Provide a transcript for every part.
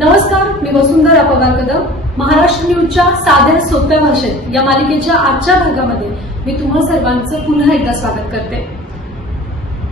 नमस्कार मी वसुंधरा पवार कदम. महाराष्ट्र न्यूजच्या साध्या सोप्या भाषेत या मालिकेच्या आजच्या भागामध्ये मी तुम्हा सर्वांचं पुन्हा एकदा स्वागत करते.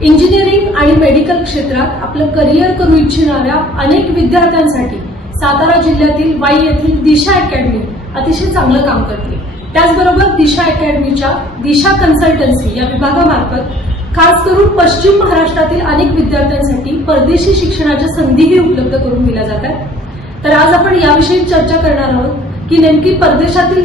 इंजिनिअरिंग आणि मेडिकल क्षेत्रात आपलं करिअर करू इच्छिणाऱ्या अनेक विद्यार्थ्यांसाठी सातारा जिल्ह्यातील वाई येथील दिशा अकॅडमी अतिशय चांगलं काम करते. त्याचबरोबर दिशा अकॅडमीच्या दिशा कन्सल्टन्सी या विभागामार्फत खास करून पश्चिम महाराष्ट्रातील अनेक विद्यार्थ्यांसाठी परदेशी शिक्षणाच्या संधीही उपलब्ध करून दिल्या जातात. तर आज आपण याविषयी चर्चा करणार आहोत की नेमकी परदेशातील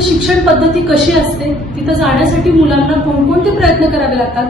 शिक्षण पद्धती कशी असते तिथं जाण्यासाठी मुलांना कोणकोणते प्रयत्न करावे लागतात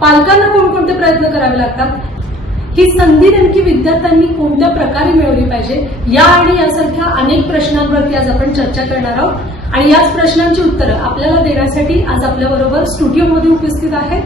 पालकांना कोणकोणते प्रयत्न करावे लागतात ही संधी नेमकी विद्यार्थ्यांनी कोणत्या प्रकारे मिळवली पाहिजे या आणि यासारख्या अनेक प्रश्नांवरती आज आपण चर्चा करणार आहोत. आणि याच प्रश्नांची उत्तरं आपल्याला देण्यासाठी आज आपल्याबरोबर स्टुडिओमध्ये उपस्थित आहेत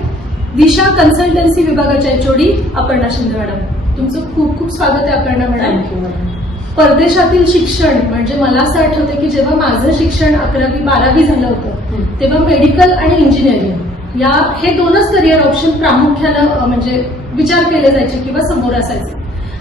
दिशा कन्सल्टन्सी विभागाच्या एचओडी अपर्णा शिंदे मॅडम. तुमचं खूप खूप स्वागत आहे अपर्णा मॅडम. परदेशातील शिक्षण म्हणजे मला असं आठवतं की जेव्हा माझं शिक्षण अकरावी बारावी झालं होतं. तेव्हा मेडिकल आणि इंजिनिअरिंग या हे दोनच करिअर ऑप्शन प्रामुख्यानं म्हणजे विचार केले जायचे किंवा समोर असायचे.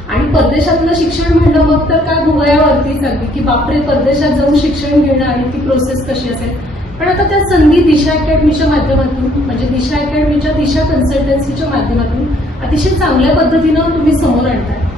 आणि परदेशातलं शिक्षण म्हणलं मग तर काय भुवयावरतीच अगदी की बापरे परदेशात जाऊन शिक्षण घेणं आणि ती प्रोसेस कशी असेल? पण आता त्या संधी दिशा अकॅडमीच्या माध्यमातून म्हणजे दिशा अकॅडमीच्या दिशा कन्सल्टन्सीच्या माध्यमातून अतिशय चांगल्या पद्धतीनं तुम्ही समोर आणताय.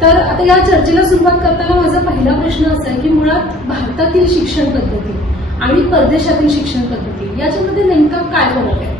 तर आता या चर्चेला सुरुवात करताना माझा पहिला प्रश्न असा आहे की मुळात भारतातील शिक्षण पद्धती आणि परदेशातील शिक्षण पद्धती याच्यामध्ये नेमका काय फरक आहे?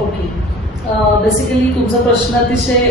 ओके बेसिकली तुमचा प्रश्न अतिशय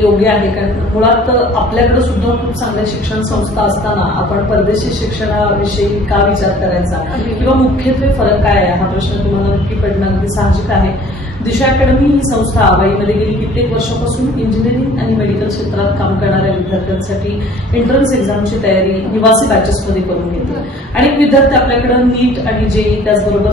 योग्य आहे. कारण मुळात आपल्याकडे सुद्धा खूप चांगल्या शिक्षण संस्था असताना आपण परदेशी शिक्षणाविषयी का विचार करायचा. किंवा मुख्यत्वे फरक काय आहे? हा प्रश्न तुम्हाला नक्की पडणं अगदी साहजिक आहे. दिशा अकॅडमी ही संस्था वाईमध्ये गेली कित्येक वर्षापासून इंजिनिअरिंग आणि मेडिकल क्षेत्रात काम करणाऱ्या विद्यार्थ्यांसाठी एंट्रन्स एक्झामची तयारी निवासी बॅचेसमध्ये करून घेते. अनेक विद्यार्थी आपल्याकडे नीट आणि जेई त्याचबरोबर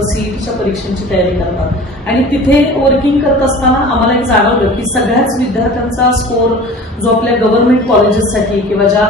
सीईटीच्या परीक्षांची तयारी करतात. आणि तिथे वर्किंग करत असताना आम्हाला एक जाणवलं की सगळ्याच विद्यार्थ्यांचा स्कोर जो आपल्या गव्हर्नमेंट कॉलेजेससाठी किंवा ज्या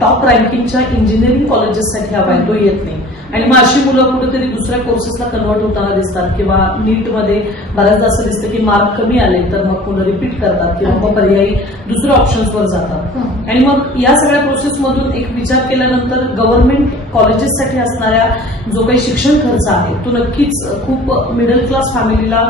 टॉप रँकिंगच्या इंजिनिअरिंग कॉलेजेससाठी हवा आहे तो येत नाही. आणि मग अशी मुलं कुठेतरी दुसऱ्या कोर्सेसला कन्वर्ट होताना दिसतात किंवा नीटमध्ये बऱ्याचदा असं दिसतं की मार्क कमी आले तर मग मुलं रिपीट करतात किंवा मग पर्यायी दुसऱ्या ऑप्शन्सवर जातात. आणि मग या सगळ्या प्रोसेसमधून एक विचार केल्यानंतर गव्हर्नमेंट कॉलेजेससाठी असणाऱ्या जो काही शिक्षण खर्च आहे तो नक्कीच खूप मिडल क्लास फॅमिलीला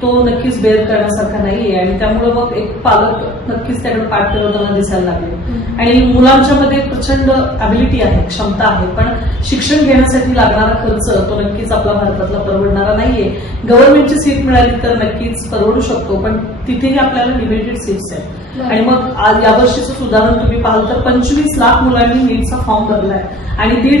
तो नक्कीच बेअर करण्यासारखा नाहीये. आणि त्यामुळे मग एक पालक नक्कीच त्याकडे पाठ फिरवताना दिसायला लागले. आणि मुलांच्या मध्ये प्रचंड अबिलिटी आहे क्षमता आहे. पण शिक्षण घेण्यासाठी लागणारा खर्च तो नक्कीच आपला भारतातला परवडणारा नाहीये. गव्हर्नमेंटची सीट मिळाली तर नक्कीच परवडू शकतो पण तिथेही आपल्याला लिमिटेड सीट्स आहेत. आणि मग आज यावर्षीचं उदाहरण तुम्ही पाहाल तर पंचवीस लाख मुलांनी नीटचा फॉर्म भरलाय. आणि दीड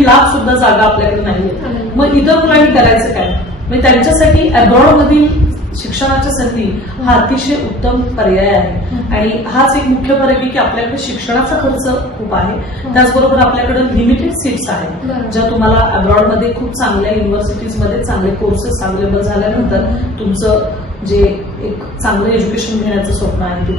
लाख सुद्धा जागा आपल्याकडे नाहीये. मग इतर मुलांनी करायचं काय? म्हणजे त्यांच्यासाठी अब्रॉड मधील शिक्षणाच्या संधी हा अतिशय उत्तम पर्याय आहे. आणि हाच एक मुख्य फरक आहे की आपल्याकडे शिक्षणाचा खर्च खूप आहे. त्याचबरोबर आपल्याकडे लिमिटेड सीट्स आहेत. ज्या तुम्हाला अब्रॉडमध्ये खूप चांगल्या युनिव्हर्सिटीजमध्ये चांगले कोर्सेस अवेलेबल झाल्यानंतर तुमचं जे एक चांगलं एज्युकेशन घेण्याचं स्वप्न आहे ते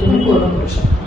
तुम्ही पूर्ण करू शकता.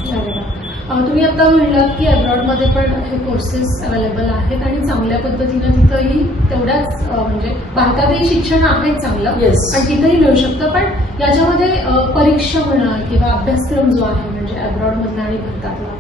तुम्ही आता म्हणलात की अब्रॉडमध्ये पण हे कोर्सेस अवेलेबल आहेत आणि चांगल्या पद्धतीनं तिथंही तेवढ्याच म्हणजे भारतातही शिक्षण आहे चांगलं. आणि तिथंही मिळू शकतं. पण याच्यामध्ये परीक्षा म्हणा किंवा अभ्यासक्रम जो आहे म्हणजे अब्रॉडमधला आणि भारतातला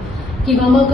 किंवा मग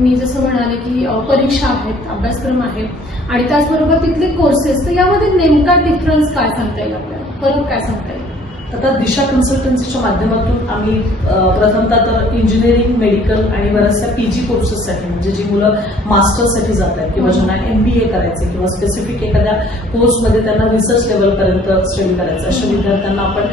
मी जसं म्हणाले की परीक्षा आहेत अभ्यासक्रम आहे आणि त्याचबरोबर तिथले कोर्सेस तर यामध्ये नेमका डिफरन्स काय सांगता येईल आपल्याला? फरक काय सांगता येईल? आता दिशा कन्सल्टन्सीच्या माध्यमातून आम्ही प्रथमतः तर इंजिनिअरिंग मेडिकल आणि बऱ्याचशा पीजी कोर्सेससाठी म्हणजे जी मुलं मास्टर्ससाठी जात आहेत किंवा ज्यांना एमबीए करायचे किंवा स्पेसिफिक एखाद्या कोर्समध्ये त्यांना रिसर्च लेवलपर्यंत स्टडी करायचं अशा विद्यार्थ्यांना आपण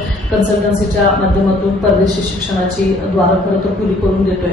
कन्सल्टन्सीच्या माध्यमातून परदेशी शिक्षणाची द्वारं खरं तर करून देतोय.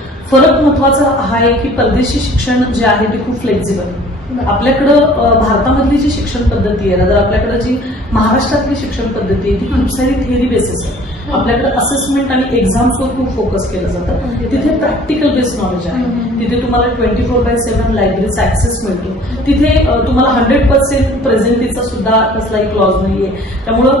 फरक महत्त्वाचा हा आहे की परदेशी शिक्षण जे आहे ते खूप फ्लेक्झिबल आपल्याकडं भारतामधली जी शिक्षण पद्धती आहे ना आपल्याकडे जी महाराष्ट्रातली शिक्षण पद्धती आहे ती खूप सारी थिअरी बेसिस आहे आपल्याकडे असेसमेंट आणि एक्झाम्सवर खूप फोकस केलं जातं. तिथे प्रॅक्टिकल बेस्ड नॉलेज आहे. तिथे तुम्हाला ट्वेंटी फोर बाय सेव्हन लायब्ररीचा ऍक्सेस मिळतो तिथे तुम्हाला हंड्रेड पर्सेंट प्रेझेंटीचा सुद्धा कसलाही क्लॉज नाहीये. त्यामुळं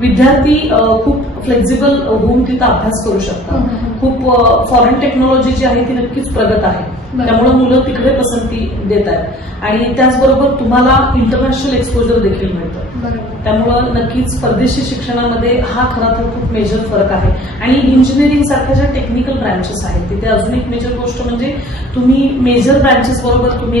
विद्यार्थी खूप फ्लेक्झिबल होऊन तिथं अभ्यास करू शकतात. खूप फॉरेन टेक्नॉलॉजी जी आहे ती नक्कीच प्रगत आहे. त्यामुळे मुलं तिकडे पसंती देत आहेत आणि त्याचबरोबर तुम्हाला इंटरनॅशनल एक्सपोजर देखील मिळतं. त्यामुळं नक्कीच परदेशी शिक्षणामध्ये हा खरा तर खूप मेजर फरक आहे. आणि इंजिनिअरिंग सारख्या ज्या टेक्निकल ब्रँचेस आहेत तिथे अजून एक मेजर गोष्ट म्हणजे तुम्ही मेजर ब्रँचेस बरोबर तुम्ही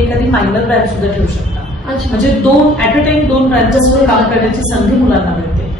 एखादी मायनर ब्रँच सुद्धा ठेवू शकता. म्हणजे दोन ऍट अ टाइम दोन ब्रँचेसवर काम करण्याची संधी मुलांना मिळते.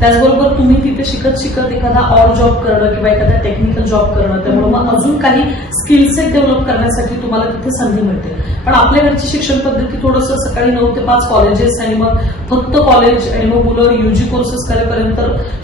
त्याचबरोबर तुम्ही तिथे शिकत शिकत एखादा ऑड जॉब करणं किंवा एखादा टेक्निकल जॉब करणं त्यामुळे मग अजून काही स्किल सेट डेव्हलप करण्यासाठी तुम्हाला तिथे संधी मिळते. पण आपल्या घरची शिक्षण पद्धती थोडंसं सकाळी नऊ ते पाच कॉलेजेस आणि मग फक्त कॉलेज आणि मग मुलं युजी कोर्सेस करेपर्यंत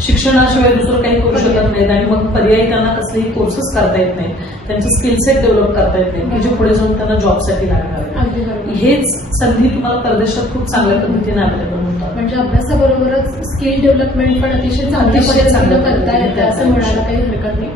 शिक्षणाशिवाय दुसरं काही करू शकत नाहीत आणि मग पर्यायी त्यांना कसलेही कोर्सेस करता येत नाहीत. त्यांचे स्किल सेट डेव्हलप करता येत नाही की जे पुढे जाऊन त्यांना जॉबसाठी लागणार. हेच संधी तुम्हाला परदेशात खूप चांगल्या पद्धतीने अवेलेबल म्हणजे अभ्यासाबरोबरच स्किल डेव्हलपमेंट पण अतिशय चांगल्या चांगल्या करता येतं असं म्हणायला काही हरकत नाही.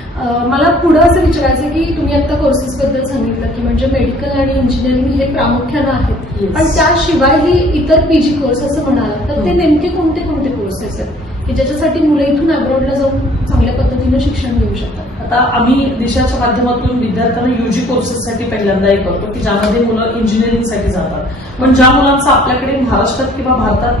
मला पुढं असं विचारायचं की तुम्ही आता कोर्सेस बद्दल सांगितलं की म्हणजे मेडिकल आणि इंजिनिअरिंग हे प्रामुख्यानं आहेत. पण त्याशिवायही इतर पीजी कोर्स असं म्हणाला तर ते हं. नेमके कोणते कोणते कोर्सेस आहेत? की ज्याच्यासाठी मुलं इथून अब्रॉडला जाऊन चांगल्या पद्धतीनं शिक्षण घेऊ शकतात? आता आम्ही दिशाच्या माध्यमातून विद्यार्थ्यांना युजी कोर्सेससाठी पहिल्यांदा हे करतो की ज्यामध्ये मुलं इंजिनिअरिंगसाठी जातात पण ज्या मुलांचं आपल्याकडे महाराष्ट्रात किंवा भारतात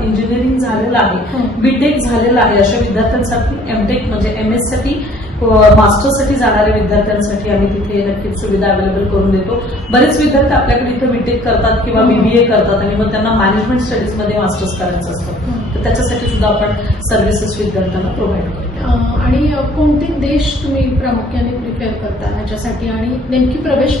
इंजिनिअरिंग झालेलं आहे. बीटेक झालेलं आहे अशा विद्यार्थ्यांसाठी एमटेक म्हणजे एम एससाठी मास्टरसाठी जाणाऱ्या विद्यार्थ्यांसाठी आम्ही तिथे नक्कीच सुविधा अवेलेबल करून देतो बरेच विद्यार्थी आपल्याकडे इथं बीटेक करतात किंवा. बीबीए करतात आणि मग त्यांना मॅनेजमेंट स्टडीजमध्ये मास्टर्स करायचं असतं. तर त्याच्यासाठी सुद्धा आपण सर्व्हिसेस विद्यार्थ्यांना प्रोव्हाइड करतो आणि कोणते देश तुम्ही प्रामुख्याने प्रिपेअर करता ह्याच्यासाठी? आणि नेमकी प्रवेश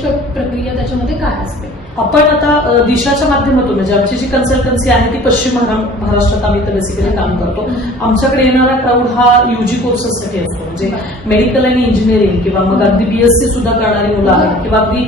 प्र- प्रक्रिया त्याच्यामध्ये काय असते? आपण आता दिशाच्या माध्यमातून म्हणजे आमची जी कन्सल्टन्सी आहे ती पश्चिम महाराष्ट्रात आम्ही तर बेसिकली काम करतो. आमच्याकडे येणारा क्राऊड हा युजी कोर्सेससाठी असतो. म्हणजे मेडिकल आणि इंजिनिअरिंग किंवा मग अगदी बीएससी सुद्धा करणारी मुलं आहेत किंवा अगदी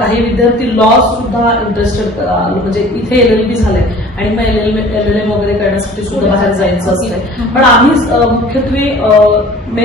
काही विद्यार्थी लॉ सुद्धा इंटरेस्टेड म्हणजे इथे एल एल बी झाले आणि मग एल एल एल एम वगैरे करण्यासाठी सुद्धा बाहेर जायचं असतंय. पण आम्ही मुख्यत्वे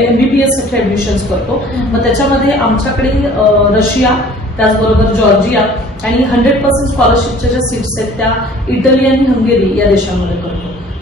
एमबीबीएससाठी ऍडमिशन्स करतो. मग त्याच्यामध्ये आमच्याकडे रशिया त्याचबरोबर जॉर्जिया आणि हंड्रेड पर्सेंट स्कॉलरशिपच्या ज्या सीट्स आहेत त्या इटली आणि हंगेरी या देशांमध्ये करतो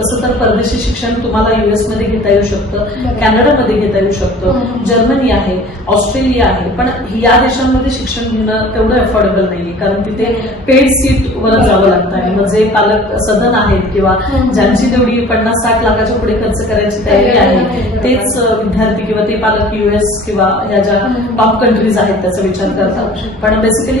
तसं तर परदेशी शिक्षण तुम्हाला युएसमध्ये घेता येऊ शकतं. कॅनडामध्ये घेता येऊ शकतं. जर्मनी आहे ऑस्ट्रेलिया आहे पण या देशांमध्ये शिक्षण घेणं तेवढं अफोर्डेबल नाहीये कारण तिथे पेड सीट वरच जावं लागतं आणि मग जे पालक सदन आहेत किंवा. ज्यांची तेवढी पन्नास साठ लाखाच्या पुढे खर्च करायची तयारी आहे तेच विद्यार्थी किंवा ते पालक युएस किंवा ह्या ज्या. टॉप कंट्रीज आहेत त्याचा विचार करतात पण बेसिकली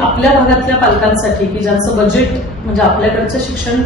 आपल्या भागातल्या पालकांसाठी की ज्यांचं बजेट म्हणजे आपल्याकडचं शिक्षण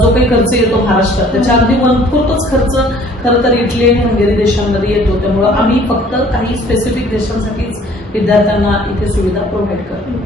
जो काही खर्च येतो महाराष्ट्रात त्याच्या अगदी मनपूर्तच खर्च खरं तर इटली आणि हंगेरी देशांमध्ये येतो. त्यामुळं आम्ही फक्त काही स्पेसिफिक देशांसाठीच विद्यार्थ्यांना इथे सुविधा प्रोव्हाइड करतो.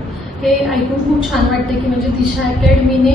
हे ऐकून खूप छान वाटते की म्हणजे दिशा अकॅडमीने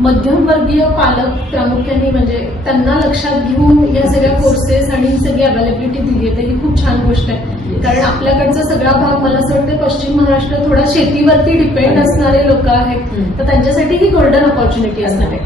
मध्यमवर्गीय पालक प्रामुख्याने म्हणजे त्यांना लक्षात घेऊन या सगळ्या कोर्सेस आणि सगळी अवेलेबिलिटी दिली आहे. ही खूप छान गोष्ट आहे. कारण आपल्याकडचा सगळा भाग मला असं वाटतं पश्चिम महाराष्ट्र थोडा शेतीवरती डिपेंड असणारे लोक आहेत. तर त्यांच्यासाठी ही गोल्डन ऑपॉर्च्युनिटी असणार आहे.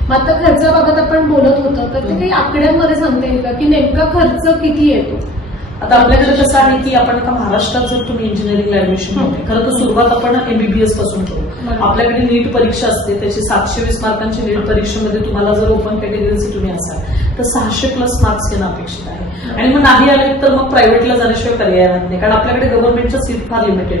मग आता खर्चाबाबत आपण बोलत होतो तर ते काही आकड्यांमध्ये सांगता येईल का? की नेमका खर्च किती येतो? आता आपल्याकडे कसं आहे की आपण आता महाराष्ट्रात जर तुम्ही इंजिनिअरिंगला ऍडमिशन. होते खरं तर सुरुवात आपण एमबीबीएसपासून करू. आपल्याकडे नीट परीक्षा असते त्याची सातशे वीस मार्कांची नीट परीक्षेमध्ये तुम्हाला जर ओपन कॅटेगरीचे तुम्ही असाल तर सहाशे प्लस मार्क्स घेणं अपेक्षित आहे. आणि मग नाही आले तर मग प्रायव्हेटला जाण्याशिवाय पर्याय राहत नाही. कारण आपल्याकडे गव्हर्नमेंटच्या सीट फार लिमिटेड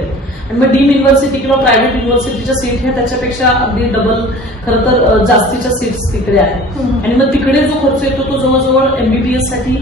आहेत. आणि मग डीम युनिव्हर्सिटी किंवा प्रायव्हेट युनिव्हर्सिटीच्या सीट ह्या त्याच्यापेक्षा अगदी डबल खरं तर जास्तीच्या सीट्स तिकडे आहेत. आणि मग तिकडे जो खर्च येतो तो जवळजवळ एमबीबीएससाठी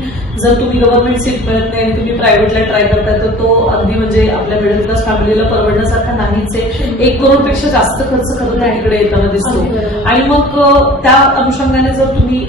जर तुम्ही गव्हर्नमेंट सीट मिळत नाही आणि तुम्ही प्रायव्हेटला ट्राय करताय तर तो अगदी म्हणजे आपल्या मिडल क्लास फॅमिलीला परवडण्यासारखा नाहीच आहे. एक करोडपेक्षा जास्त खर्च खरं तिकडे येताना दिसतो. आणि मग त्या अनुषंगाने जर तुम्ही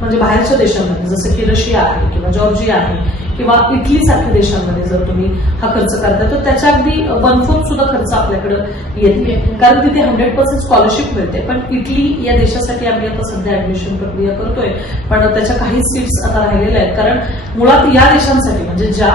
म्हणजे बाहेरच्या देशांमध्ये जसं की रशिया आहे किंवा जॉर्जिया आहे किंवा इटली सारख्या देशांमध्ये जर तुम्ही हा खर्च करता तर त्याच्या अगदी वन फोर्थ सुद्धा खर्च आपल्याकडे येते. कारण तिथे हंड्रेड पर्सेंट स्कॉलरशिप मिळते. पण इटली या देशासाठी आम्ही आता सध्या ऍडमिशन प्रक्रिया करतोय. पण त्याच्या काही सीट्स आता राहिलेल्या आहेत. कारण मुळात या देशांसाठी म्हणजे ज्या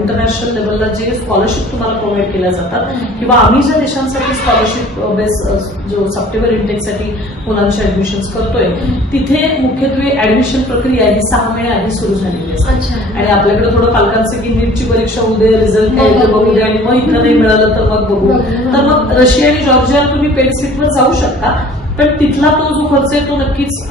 इंटरनॅशनल लेवलला जे स्कॉलरशिप तुम्हाला प्रोव्हाइड केल्या जातात किंवा आम्ही ज्या देशांसाठी स्कॉलरशिप बेस जो सप्टेंबर इंटेकसाठी मुलांचे ऍडमिशन करतोय तिथे मुख्यत्वे ऍडमिशन प्रक्रिया ही सहा महिने आधी सुरू झालेली असते. अच्छा. आणि आपल्याकडे थोडं पालकांचं की नीटची परीक्षा होऊ दे रिझल्ट काय येतो बघू दे आणि मग इथं नाही मिळालं तर मग बघू. तर मग रशिया आणि जॉर्जिया तुम्ही पेड सीटवर जाऊ शकता. पण तिथला तो जो खर्च आहे तो नक्कीच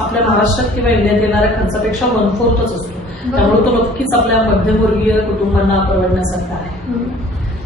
आपल्या महाराष्ट्रात किंवा इंडियात येणाऱ्या खर्चापेक्षा वन फोर्थच असतो. त्यामुळे तो नक्कीच आपल्या मध्यमवर्गीय कुटुंबांना परवडण्यासारखा आहे.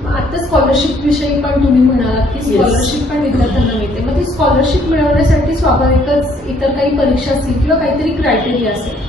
आता स्कॉलरशिप विषयी पण तुम्ही म्हणालात की. स्कॉलरशिप पण विद्यार्थ्यांना मिळते. मग ती स्कॉलरशिप मिळवण्यासाठी स्वाभाविकच इतर काही परीक्षा असतील किंवा काहीतरी क्रायटेरिया असेल.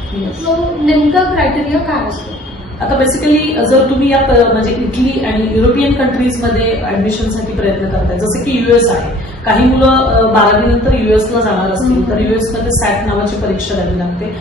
नेमका क्रायटेरिया काय असतो? आता बेसिकली जर तुम्ही या म्हणजे इटली आणि युरोपियन कंट्रीजमध्ये ऍडमिशनसाठी प्रयत्न करताय जसं की युएस आहे काही मुलं अ, बारावीनंतर युएसला जाणार असतील. तर युएसमध्ये सॅट नावाची परीक्षा द्यावी लागते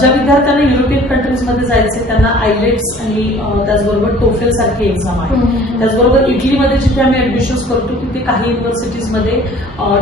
ज्या विद्यार्थ्यांना युरोपियन कंट्रीजमध्ये जायचे त्यांना आयलेट्स आणि अ, त्याचबरोबर टोफेल सारखी एक्झाम आहे. त्याचबरोबर इटलीमध्ये जिथे आम्ही ऍडमिशन करतो तिथे काही युनिव्हर्सिटीजमध्ये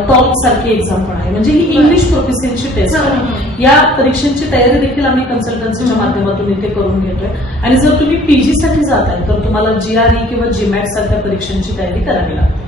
टॉप सारखी एक्झाम पण आहे म्हणजे ही इंग्लिश प्रोफिशियन्सी टेस्ट आहे. या परीक्षेची तयारी देखील आम्ही कन्सल्टन्सीच्या. माध्यमातून इथे करून घेतोय आणि जर तुम्ही पीजी साठी जाताय तर तुम्हाला जीआरई किंवा जीमॅट सारख्या परीक्षांची तयारी करावी लागते.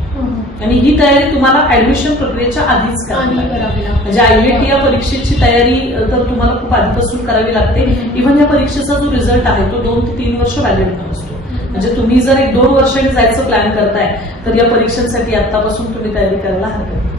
आणि ही तयारी तुम्हाला ऍडमिशन प्रक्रियेच्या आधीच करावी. म्हणजे आयलेट या परीक्षेची तयारी तर तुम्हाला खूप आधीपासून करावी लागते. इव्हन या परीक्षेचा जो रिझल्ट आहे तो दोन ते तीन वर्ष व्हॅलिड नसतो. म्हणजे तुम्ही जर एक दोन वर्षांनी जायचं प्लॅन करताय तर या परीक्षांसाठी आतापासून तुम्ही तयारी करायला हरकत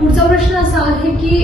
पुढचा प्रश्न असा आहे की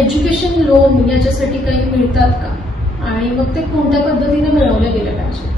एज्युकेशन लोन याच्यासाठी काही मिळतात का? आणि मग ते कोणत्या पद्धतीने मिळवले गेले पाहिजे.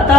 आता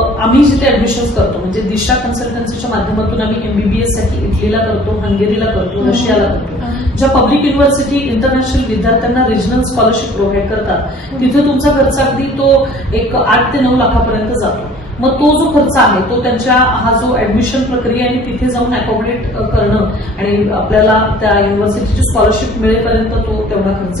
आम्ही जिथे ऍडमिशन करतो म्हणजे दिशा कन्सल्टन्सीच्या माध्यमातून आम्ही एमबीबीएससाठी इटलीला करतो हंगेरीला करतो रशियाला करतो. ज्या पब्लिक युनिव्हर्सिटी इंटरनॅशनल विद्यार्थ्यांना रिजनल स्कॉलरशिप प्रोव्हाइड करतात तिथे तुमचा खर्च अगदी तो एक आठ ते नऊ लाखापर्यंत जातो. मग तो जो खर्च आहे तो त्यांच्या हा जो ऍडमिशन प्रक्रिया आणि तिथे जाऊन अकॉमोडेट करणं आणि आपल्याला त्या युनिव्हर्सिटीची स्कॉलरशिप मिळेपर्यंत तो तेवढा खर्च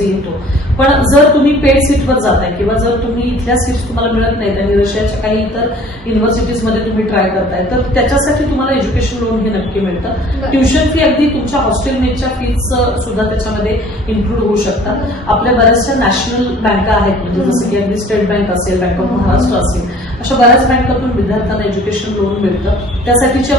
येतो. पण जर तुम्ही पेड सीटवर जाताय किंवा जर तुम्ही इथल्या सीट्स तुम्हाला मिळत नाहीत आणि रशियाच्या काही इतर युनिव्हर्सिटीजमध्ये तुम्ही ट्राय करताय तर त्याच्यासाठी तुम्हाला एज्युकेशन लोन हे नक्की मिळतं. ट्युशन फी अगदी तुमच्या हॉस्टेल मेटच्या फीज सुद्धा त्याच्यामध्ये इन्क्लूड होऊ शकतात. आपल्या बऱ्याचशा नॅशनल बँका आहेत म्हणजे जसं की अगदी स्टेट बँक असेल बँक ऑफ महाराष्ट्र असेल. अशा बऱ्याच बँकातून विद्यार्थ्यांना एज्युकेशन लोन मिळतं. त्यासाठीच्या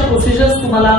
प्रोसिजर्स तुम्हाला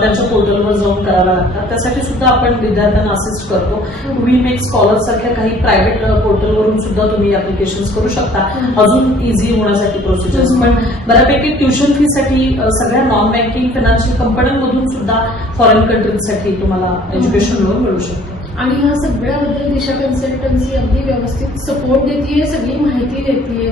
त्यांच्या पोर्टलवर जाऊन कराव्या लागतात. त्यासाठी सुद्धा आपण विद्यार्थ्यांना असिस्ट करतो. वी मेक स्कॉलर सारख्या काही प्रायव्हेट पोर्टलवरून सुद्धा तुम्ही अप्लिकेशन करू शकता. अजून इझी होण्यासाठी प्रोसिजर्स पण बऱ्यापैकी ट्युशन फी साठी सगळ्या नॉन बँकिंग फायनान्शियल कंपन्यांमधून सुद्धा फॉरेन कंट्रीजसाठी तुम्हाला एज्युकेशन लोन मिळू शकतं. आणि ह्या सगळ्याबद्दल दिशा कन्सल्टन्सी अगदी व्यवस्थित सपोर्ट देते सगळी माहिती देते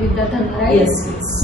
विद्यार्थ्यांना.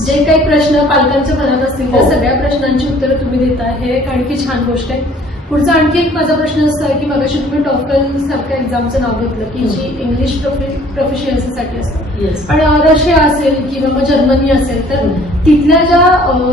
जे काही प्रश्न पालकांच्या मनात असतील त्या हो. सगळ्या प्रश्नांची उत्तरं तुम्ही देताय. हे एक आणखी छान गोष्ट आहे. पुढचा आणखी एक माझा प्रश्न असा आहे की मगाशी तुम्ही टॉफल सारख्या एक्झामचं नाव घेतलं की जी इंग्लिश प्रोफिशियन्सीसाठी असतं. पण रशिया असेल किंवा मग जर्मनी असेल तर. तिथल्या ज्या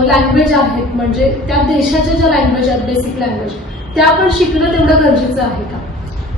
लँग्वेज आहेत म्हणजे त्या देशाच्या ज्या लँग्वेज आहेत बेसिक लँग्वेज त्या पण शिकणं तेवढं गरजेचं आहे का?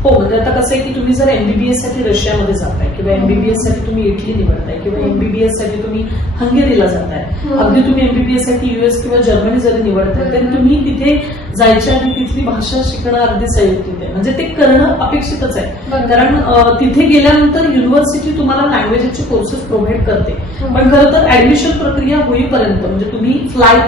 हो म्हणजे आता कसं आहे की तुम्ही जर एमबीबीएससाठी रशियामध्ये जाताय किंवा एमबीबीएससाठी तुम्ही इटली निवडताय किंवा एमबीबीएससाठी तुम्ही हंगेरीला जाताय. अगदी तुम्ही एमबीबीएससाठी युएस किंवा जर्मनी जरी निवडताय तरी. तुम्ही तिथे जायच्या आधी तिथली भाषा शिकणं अगदी संयुक्त आहे म्हणजे ते करणं अपेक्षितच आहे. कारण तिथे गेल्यानंतर युनिव्हर्सिटी तुम्हाला लँग्वेजचे कोर्सेस प्रोव्हाइड करते. पण खरं तर ऍडमिशन प्रक्रिया होईपर्यंत म्हणजे तुम्ही फ्लाय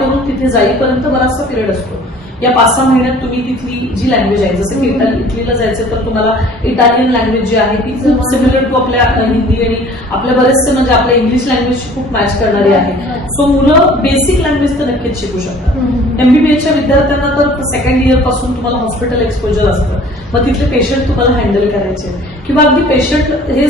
करून तिथे जाईपर्यंत बराचसा पिरियड असतो या पाच सहा महिन्यात तुम्ही तिथली जी लँग्वेज आहे जसं की इटलीला जायचं तर तुम्हाला इटालियन लँग्वेज जी आहे ती. सिमिलर टू आपल्या हिंदी आणि आपल्या बरेचसे म्हणजे आपल्या इंग्लिश लँग्वेजशी खूप मॅच करणारी आहे. सो मुलं बेसिक लँग्वेज तर नक्कीच शिकू शकतात. एमबीबीएसच्या विद्यार्थ्यांना तर सेकंड इयरपासून तुम्हाला हॉस्पिटल एक्सपोजर असतं मग तिथले पेशंट तुम्हाला हँडल करायचे किंवा अगदी पेशंट हे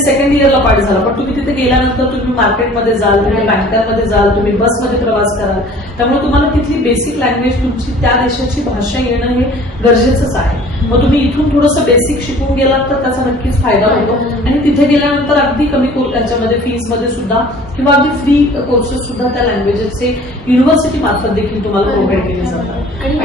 सेकंड इयरला पाठ झाला पण तुम्ही तिथे गेल्यानंतर तुम्ही मार्केटमध्ये जाल तुम्ही. बँकांमध्ये जाल तुम्ही बसमध्ये प्रवास कराल त्यामुळे तुम्हाला तिथली बेसिक लँग्वेज तुमची त्या देशाची भाषा येणं हे गरजेचंच आहे. मग तुम्ही इथून थोडंसं बेसिक शिकून गेलात तर त्याचा नक्कीच फायदा होतो. आणि तिथे गेल्यानंतर अगदी कमी त्याच्यामध्ये फीसमध्ये सुद्धा किंवा अगदी फ्री कोर्सेस सुद्धा त्या लँग्वेजेसचे युनिव्हर्सिटी मार्फत देखील तुम्हाला प्रोव्हाइड केले जातात. आणि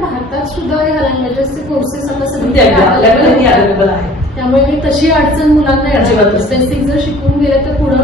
भारतात सुद्धा ह्या लँग्वेजेसचे कोर्सेस अवेलेबल आहे त्यामुळे तशी अडचण मुलांना अजिबात. बेसिक जर शिकून गेले तर पुढं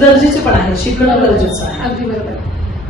गरजेचे पण आहे. शिकणं गरजेचं आहे. अगदी बरोबर.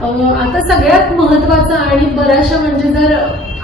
आता सगळ्यात महत्त्वाचा आणि बऱ्याचशा म्हणजे जर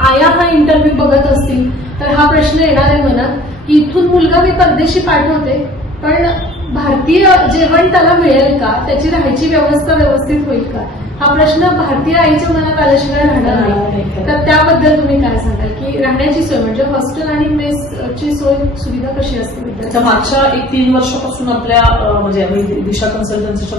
आया हा इंटरव्ह्यू बघत असतील तर हा प्रश्न येणार आहे मनात की इथून मुलगा मी परदेशी पाठवते पण भारतीय जेवण त्याला मिळेल का? त्याची राहायची व्यवस्था व्यवस्थित होईल का? हा प्रश्न भारतीय आईच्या मनात आल्याशिवाय राहणार नाही. तर त्याबद्दल तुम्ही काय सांगाल? की राहण्याची सोय म्हणजे हॉस्टेल आणि मेसची सोय सुविधा कशी असते मागच्या एक तीन वर्षापासून आपल्या म्हणजे आम्ही दिशा कन्सल्टन्सीच्या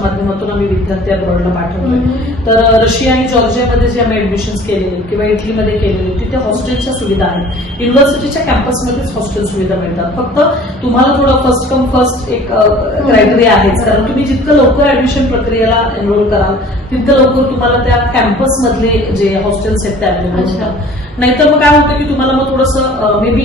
माध्यमातून आम्ही विद्यार्थी अब्रॉडला पाठवतोय. हम्म. तर रशिया आणि जॉर्जियामध्ये जे आम्ही ऍडमिशन केलेले किंवा इटलीमध्ये केलेले तिथे हॉस्टेलच्या सुविधा आहेत. युनिव्हर्सिटीच्या कॅम्पसमध्येच हॉस्टेल सुविधा मिळतात. फक्त तुम्हाला थोडं फर्स्ट कम फर्स्ट एक क्रायटेरिया आहेच. कारण तुम्ही जितकं लवकर ऍडमिशन प्रक्रियेला एनरोल कराल तितकं लवकर तुम्हाला त्या कॅम्पस मधले जे हॉस्टेल्स आहेत ते अवेलेबल अच्छा. होतात नाहीतर मग काय होतं की तुम्हाला मग थोडंसं मे बी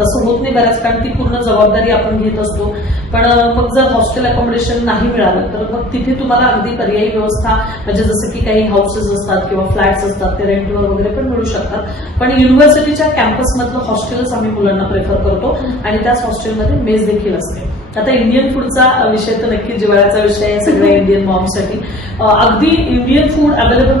तसं होत नाही बऱ्याच कारण ती पूर्ण जबाबदारी आपण घेत असतो. पण मग जर हॉस्टेल अकोमोडेशन नाही मिळालं तर मग तिथे तुम्हाला अगदी पर्यायी व्यवस्था म्हणजे जसं की काही हाऊसेस असतात किंवा फ्लॅट्स असतात ते रेंटवर वगैरे पण मिळू शकतात. पण युनिव्हर्सिटीच्या कॅम्पसमधलं हॉस्टेलच आम्ही मुलांना प्रेफर करतो आणि त्याच हॉस्टेलमध्ये मेस देखील असते. आता इंडियन फूडचा विषय तर नक्की जिव्हाळ्याचा विषय आहे सगळ्या इंडियन मॉमसाठी अगदी इंडियन फूड अवेलेबल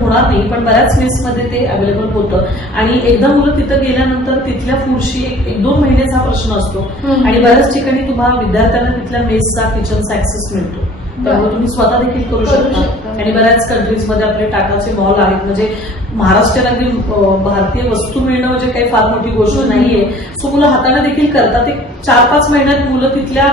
होणार नाही पण बऱ्याच मेसमध्ये ते अवेलेबल होतं. आणि एकदा मुलं तिथं गेल्यानंतर तिथल्या फूडशी एक एक दोन महिन्याचा प्रश्न असतो. आणि बऱ्याच ठिकाणी तुम्हाला विद्यार्थ्यांना तिथल्या मेसचा किचनचा ऍक्सेस मिळतो. त्यामुळे तुम्ही स्वतः देखील करू शकता. आणि बऱ्याच कंट्रीजमध्ये आपले टाटाचे मॉल आहेत. म्हणजे महाराष्ट्रात अगदी अं, भारतीय वस्तू मिळणं म्हणजे काही फार मोठी गोष्ट. नाहीये. सो मुलं हाताने देखील करतात. एक चार पाच महिन्यात मुलं तिथल्या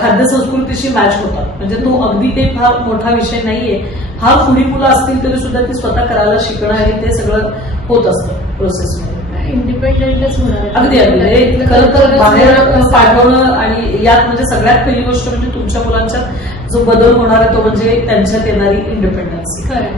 खाद्य संस्कृतीशी मॅच होतात. म्हणजे तो अगदी काही फार मोठा विषय नाहीये. फार पुढी मुलं असतील तरी सुद्धा ती स्वतः करायला शिकणं आणि ते सगळं होत असतं. प्रोसेसमध्ये इंडिपेंडेंटच होणार अगदी अगदी. हे खरं तर बाहेर पाठवणं आणि यात म्हणजे सगळ्यात पहिली गोष्ट म्हणजे तुमच्या मुलांच्यात जो बदल होणार आहे तो म्हणजे त्यांच्यात येणारी इंडिपेंडन्स.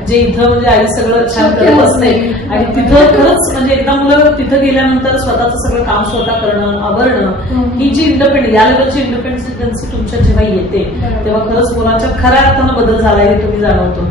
जे इथं म्हणजे आई सगळं छान करत असते नाही. आणि तिथं खरंच म्हणजे एकदा मुलं तिथं गेल्यानंतर स्वतःचं सगळं काम स्वतः करणं आवरणं हम्म. ही जी इंडिपेंडन्स या लेवलची इंडिपेंडन्स तुमच्या जेव्हा येते. तेव्हा खरंच मुलांच्या खऱ्या अर्थानं बदल झालाय हे तुम्ही जाणवतो.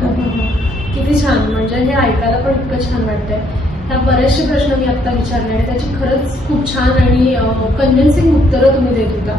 किती छान. म्हणजे हे ऐकायला पण इतकं छान वाटतंय. ह्या बरेचसे प्रश्न मी आता विचारले आणि त्याची खरंच खूप छान आणि कन्व्हिन्सिंग उत्तरं तुम्ही देत होता.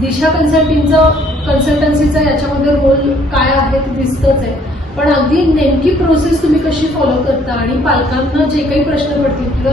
दिशा कन्सल्टिंगचं कन्सल्टन्सीचा याच्यामध्ये रोल काय आहे ते दिसतच आहे. पण अगदी नेमकी प्रोसेस तुम्ही कशी फॉलो करता आणि पालकांना जे काही प्रश्न पडतील किंवा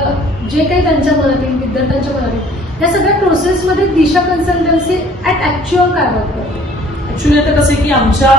जे काही त्यांच्या मनात येईल विद्यार्थ्यांच्या मनात येईल या सगळ्या प्रोसेसमध्ये दिशा कन्सल्टन्सी ऍट ऍक्च्युअल काय वाटतं ऍक्च्युली आता कसं की आमच्या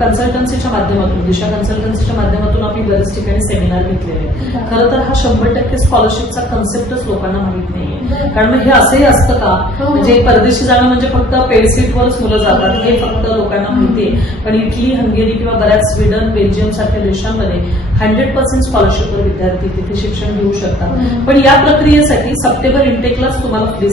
कन्सल्टन्सीच्या माध्यमातून दिशा कन्सल्टन्सीच्या माध्यमातून आम्ही बरेच ठिकाणी सेमिनार घेतलेले. खरं तर हा शंभर टक्के स्कॉलरशिपचा कन्सेप्टच लोकांना माहीत नाहीये. कारण मग हे असंही असतं का? हो. म्हणजे परदेशी जाणं म्हणजे फक्त पेड सीटवरच मुलं जातात. हे फक्त लोकांना माहितीये. पण इटली हंगेरी किंवा बऱ्याच स्वीडन बेल्जियम सारख्या देशांमध्ये हंड्रेड पर्सेंट स्कॉलरशिपवर विद्यार्थी तिथे शिक्षण घेऊ शकतात. पण या प्रक्रियेसाठी सप्टेंबर इंटेकलाच तुम्हाला फ्री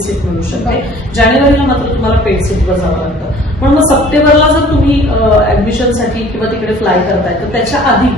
सीट मिळू शकते. जानेवारीला मात्र तुम्हाला पेड सीटवर जावं लागतं. पण मग सप्टेंबरला जर तुम्ही ऍडमिशनसाठी किंवा तिकडे फ्लाय करताय तर त्याच्या आधी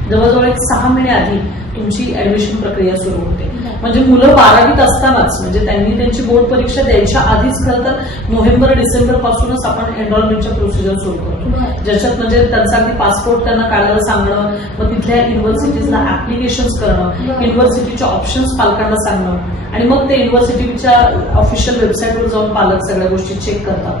जवळजवळ एक सहा महिने आधी तुमची ऍडमिशन प्रक्रिया सुरू होते. म्हणजे मुलं बारावीत असतानाच म्हणजे त्यांनी त्यांची बोर्ड परीक्षा द्यायच्या आधीच खरं तर नोव्हेंबर डिसेंबर पासूनच आपण एनरोलमेंटच्या प्रोसिजर सुरू करतो. ज्याच्यात म्हणजे त्यांचा अगदी पासपोर्ट त्यांना काढायला सांगणं मग तिथल्या युनिव्हर्सिटीजला ऍप्लिकेशन करणं. युनिव्हर्सिटीचे ऑप्शन्स पालकांना सांगणं. आणि मग ते युनिव्हर्सिटीच्या ऑफिशियल वेबसाईटवर जाऊन पालक सगळ्या गोष्टी चेक करतात.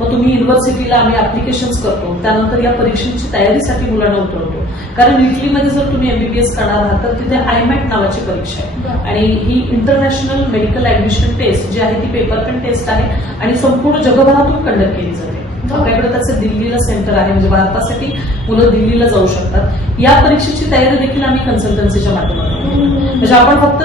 मग तुम्ही युनिव्हर्सिटीला आम्ही ऍप्लिकेशन करतो. त्यानंतर या परीक्षेची तयारीसाठी मुलांना उतरवतो. कारण इटलीमध्ये जर तुम्ही एमबीबीएस करणार आहात तर तिथे आयमॅट नावाची परीक्षा आहे. आणि ही इंटरनॅशनल मेडिकल ऍडमिशन टेस्ट जी आहे ती पेपर पेन टेस्ट आहे आणि संपूर्ण जगभरातून कंडक्ट केली जाते आपल्याकडे त्याचं दिल्लीला सेंटर आहे म्हणजे भारतासाठी मुलं दिल्लीला जाऊ शकतात. या परीक्षेची तयारी देखील आम्ही कन्सल्टन्सीच्या माध्यमातून. म्हणजे आपण फक्त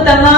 त्यांना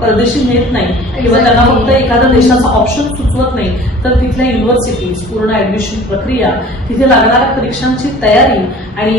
परदेशी नेत नाही किंवा त्यांना फक्त एखाद्या देशाचा ऑप्शन सुचवत नाही तर तिथल्या युनिव्हर्सिटीज पूर्ण ऍडमिशन प्रक्रिया तिथे लागणाऱ्या परीक्षांची तयारी आणि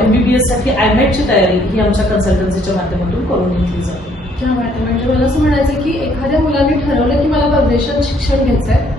एमबीबीएससाठी आयमॅटची तयारी ही आमच्या कन्सल्टन्सीच्या माध्यमातून करून घेतली जाते. म्हणजे मला असं म्हणायचं की एखाद्या मुलाने ठरवलं की मला परदेशात शिक्षण घ्यायचंय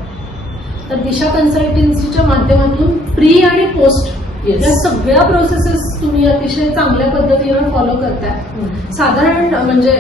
तर दिशा कन्सल्टन्सीच्या माध्यमातून प्री आणि पोस्ट Yes. या सगळ्या प्रोसेसेस तुम्ही अतिशय चांगल्या पद्धतीनं फॉलो करताय. साधारण म्हणजे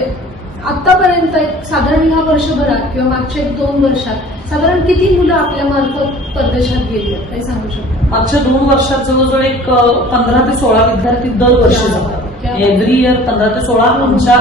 आतापर्यंत एक साधारण ह्या वर्षभरात किंवा मागच्या एक दोन वर्षात साधारण किती मुलं आपल्या मार्फत परदेशात गेली आहेत? काही सांगू शकता? मागच्या दोन वर्षात जवळजवळ एक पंधरा ते सोळा विद्यार्थी दरवर्षी जातात. एव्हरी इयर पंधरा ते सोळा आमच्या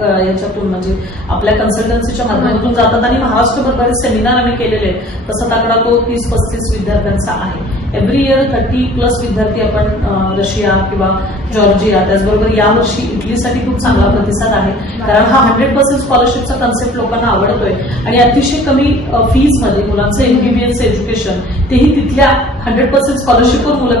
याच्यातून म्हणजे आपल्या कन्सल्टन्सीच्या माध्यमातून जातात. आणि महाराष्ट्रभर बरेच सेमिनार आम्ही केलेले आहेत. तसा आकडा तो तीस पस्तीस विद्यार्थ्यांचा आहे. एव्हरी इयर थर्टी प्लस विद्यार्थी आपण रशिया किंवा जॉर्जिया त्याचबरोबर यावर्षी इटलीसाठी खूप चांगला प्रतिसाद आहे. कारण हा हंड्रेड पर्सेंट स्कॉलरशिपचा कन्सेप्ट लोकांना आवडतोय. आणि अतिशय कमी फीजमध्ये मुलांचं एमबीबीएस एज्युकेशन तेही तिथल्या हंड्रेड पर्सेंट स्कॉलरशिपवर मुलं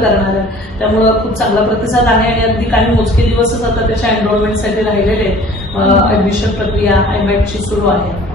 करणार आहेत. त्यामुळं खूप चांगला प्रतिसाद आहे आणि अगदी काही मोजके दिवसच आता त्याच्या एनरोलमेंटसाठी राहिलेले ऍडमिशन प्रक्रिया आयमॅटची सुरू आहे.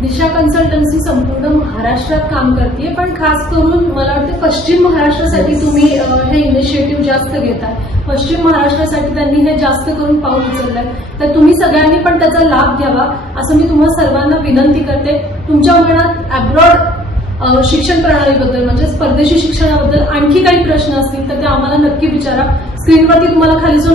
दिशा कन्सल्टन्सी संपूर्ण महाराष्ट्रात काम करते पण खास करून मला वाटतं पश्चिम महाराष्ट्रासाठी तुम्ही हे इनिशिएटिव्ह जास्त घेताय. पश्चिम महाराष्ट्रासाठी त्यांनी हे जास्त करून पाऊल उचललंय. तर तुम्ही सगळ्यांनी पण त्याचा लाभ घ्यावा असं मी तुम्हा सर्वांना विनंती करते. तुमच्या मनात अब्रॉड शिक्षण प्रणालीबद्दल म्हणजे परदेशी शिक्षणाबद्दल आणखी काही प्रश्न असतील तर ते आम्हाला नक्की विचारा. स्क्रीनवरती तुम्हाला खाली जो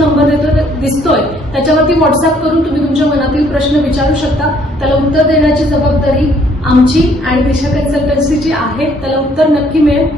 नंबर देतो दिसतोय. त्याच्यावरती व्हॉट्सअप करून तुम्ही तुमच्या मनातील प्रश्न विचारू शकता. त्याला उत्तर देण्याची जबाबदारी आमची आणि दिशा कन्सल्टन्सीची आहे. त्याला उत्तर नक्की मिळेल.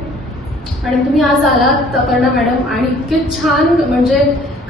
आणि तुम्ही आज आलात अपर्णा मॅडम आणि इतके छान म्हणजे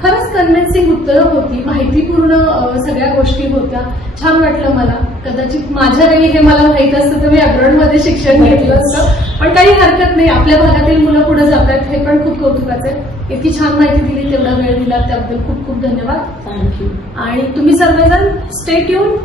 खरंच कन्व्हिन्सिंग उत्तरं होती. माहितीपूर्ण सगळ्या गोष्टी होत्या. छान वाटलं मला. कदाचित माझ्या वेळी हे मला माहीत असतं तर मी अब्रॉडमध्ये शिक्षण घेतलं असतं. पण काही हरकत नाही. आपल्या भागातील मुलं पुढे जात आहेत हे पण खूप कौतुकाचं आहे. इतकी छान माहिती दिली तेवढा वेळ दिला त्याबद्दल खूप खूप धन्यवाद. थँक्यू आणि तुम्ही सर्वजण स्टेट येऊन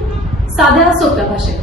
साध्या सोप्या भाषेत.